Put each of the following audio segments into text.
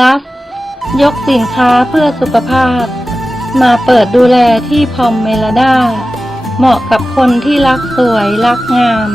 ลัสยกสินค้าเพื่อสุขภาพ มาเปิดดูแลที่พอมเมลดาเหมาะกับคนที่รักสวยรักงาม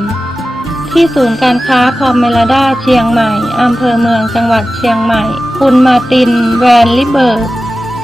ที่ศูนย์การค้าพอมเมลดาเชียงใหม่อำเภอเมืองจังหวัดเชียงใหม่ คุณมาติน แวนลิเบิร์ก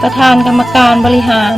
ประธานกรรมการบริหาร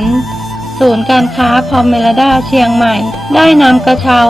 ศูนย์การค้าพอมเมลดาเชียงใหม่ ได้นำกระเช้า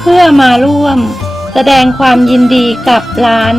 เพื่อมาร่วม แสดงความยินดีกับร้าน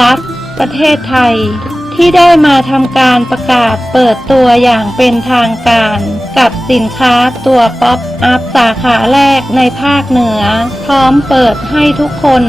ลัดประเทศไทย ที่ได้มาทำการประกาศเปิดตัวอย่างเป็นทางการ กับสินค้าตัวป๊อปอัพสาขาแรกในภาคเหนือ พร้อมเปิดให้ทุกคน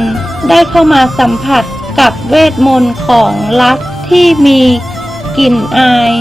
ได้เข้ามาสัมผัสกับเวทมนต์ของลัดที่มีกลิ่นอาย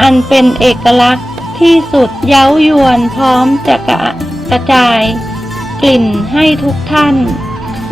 อันเป็นเอกลักษณ์ที่สุดเย้ายวนพร้อมจะกระกระจาย กลิ่นให้ทุกท่าน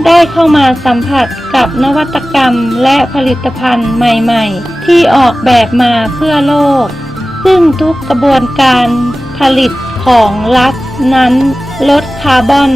ได้เข้ามาสัมผัสกับนวัตกรรมและผลิตภัณฑ์ใหม่ๆ ที่ออกแบบมาเพื่อโลก ซึ่งทุกกระบวนการผลิตของรัฐนั้นลดคาร์บอน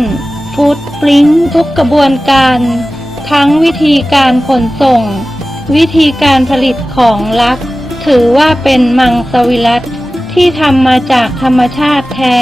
ฟูดปริ้งทุกกระบวนการ ทั้งวิธีการขนส่ง วิธีการผลิตของรัฐถือว่าเป็นมังสวิรัตที่ทำมาจากธรรมชาติแท้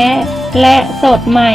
และสดใหม่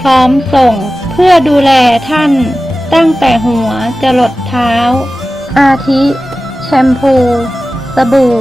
พร้อมส่ง พื่อดูแลท่านตั้งแต่หัวจะลดเท้า อาทิ แชมพู สบู่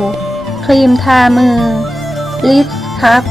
ครีมทามือ ลิปสครับ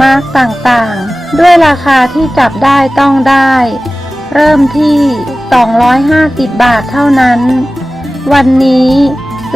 มาร์กต่างๆ ด้วยราคาที่จับได้ต้องได้ เริ่มที่ 250 บาทเท่านั้น วันนี้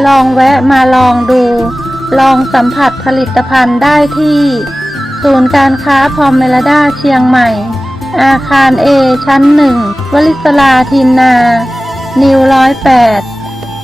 ลองแวะมาลองดู ลองสัมผัสผลิตภัณฑ์ได้ที่ ศูนย์การค้าพอมเมลดาเชียงใหม่ อาคารเอชั้นหนึ่งวลิศลาทินนา นิวร้อยแปด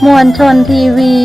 มวลชนทีวี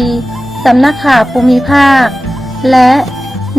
สำนักข่าวภูมิภาค และ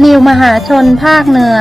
นิวมหาชนภาคเหนือ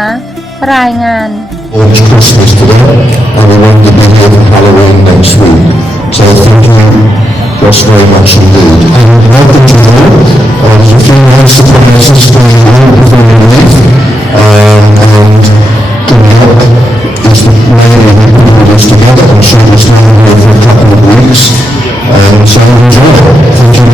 รายงาน It's Christmas today, and we want to be here for Halloween next week. So thank you just very much indeed. And welcome to you all. Uh, there's a few nice surprises going on